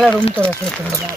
la ronda de suelto en verdad.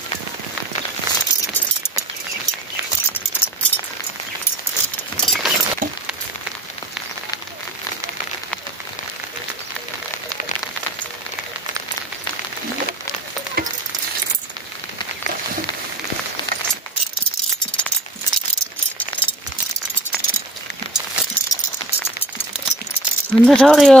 हाम्रो ठाउँ यो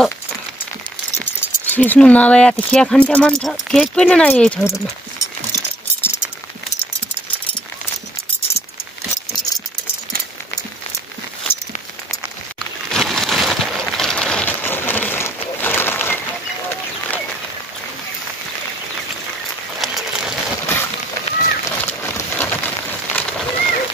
सिस्नु नभए त खिया खान्थ्यो मन छ केही पनि न यही ठाउँमा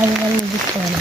kalian lebih keren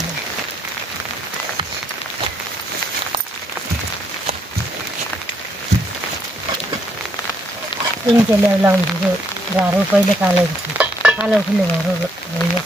ini jadi ulang dulu baru kau ini kalau itu kalau kau baru banyak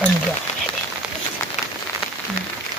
enggak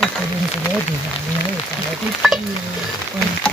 itu ini jadi kalau itu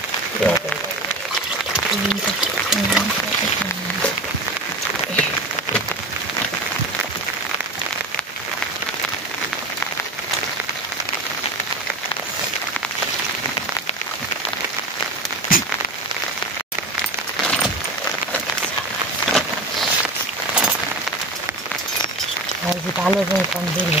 vitale con candela.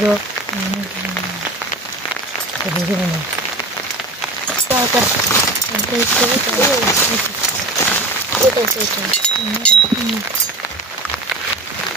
Yo. Te digo no. Tata. Entonces, ¿qué te ¿Qué te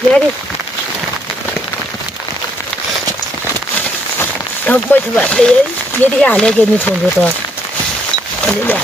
¿Qué Không có chuyện đấy, như thế này nên mình xuống được rồi. Ở đây là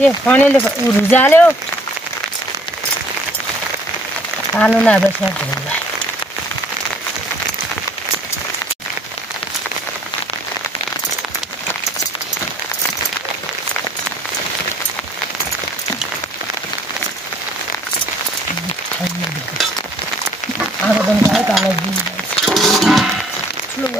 के उ रुजाल्यो। आलु नभए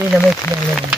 söylemek lazım.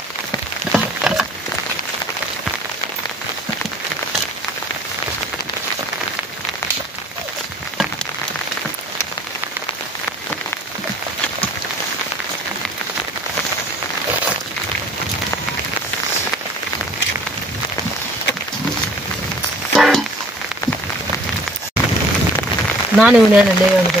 ನಾನು ಇವನೇನು ಲೇವಣಿಗೆ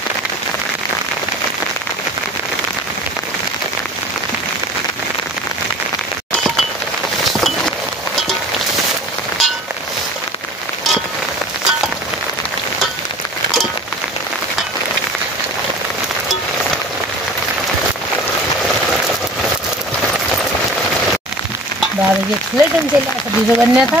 भिजो करना था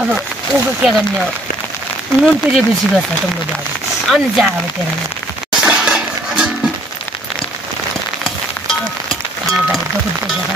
अब ऊको क्या करना नून पे बेसी गर्छ तुमको बाबा अनि जा अब तेरा बाबा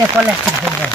वो चाहिँ कसलाई थाहा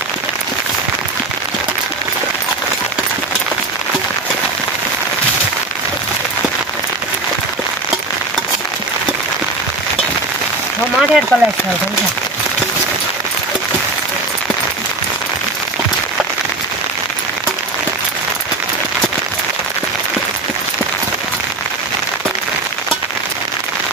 म माथि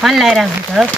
Fun लगाइरहेको छ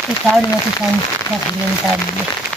त्यो साउडमा चाहिँ साउन्ड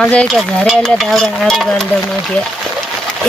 बजैका झऱ्याले दाउरा आगो गाल्दैन के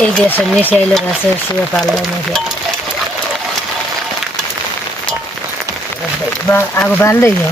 एक देश मिसाइले सुयो पाल्दैन के बा- आगो बाल्दै हो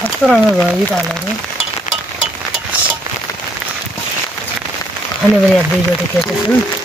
밥도랑은 이거 안 하고 하늘버려야 밀려도 되거든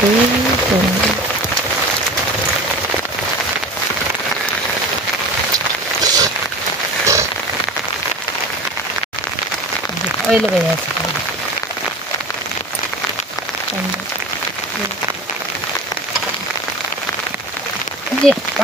고기를 넣는 어일로 그냥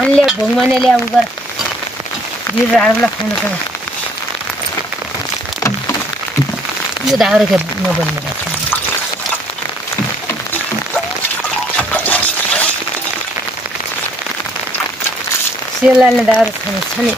भन्ने ढुङ्गाने ल्याउ गर। बिरुवाहरूलाई खानु छ यो धारो खेप नबन्ने भएको सेलाले खानु छ नि।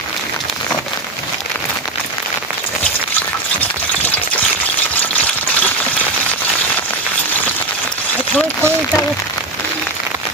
थोरै थोरै त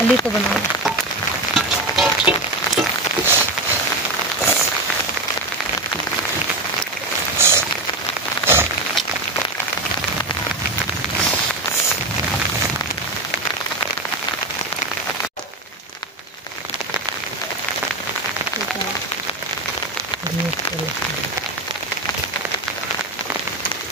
अलिक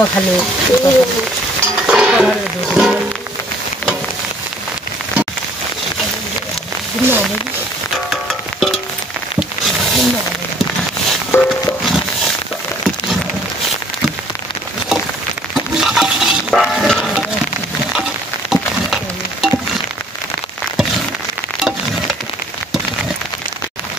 我看着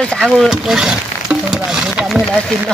पोलेर आगो। झुटाल्नु तिन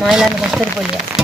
मैलाले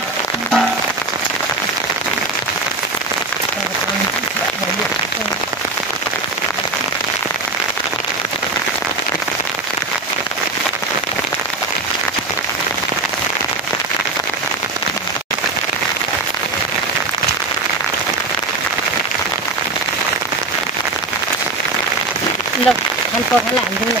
Ví dụ 的。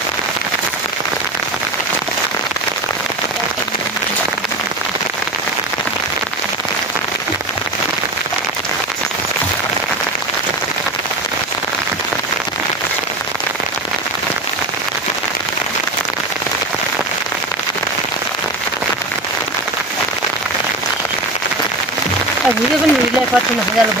哎，你 mình lấy ra.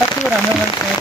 सचिव रामागढ़ से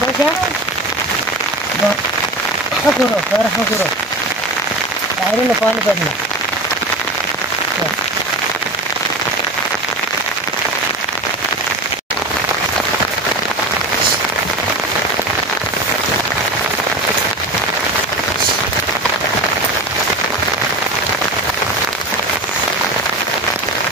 حاجة حفرة فرح حفرة تعالوا نفعل بدنا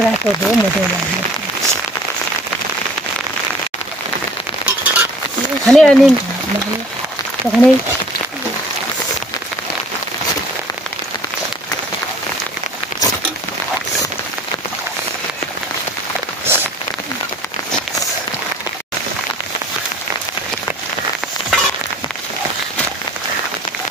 Na paano ba na? Yes. Halo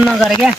भन्नु नगरे क्या?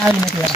आउली माथि गएर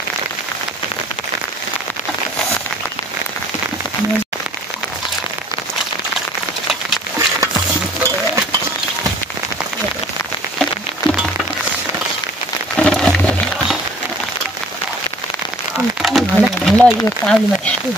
ल यो काउली माथि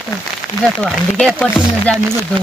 जस्तो हान्डी क्या पर्सिन जानेको धो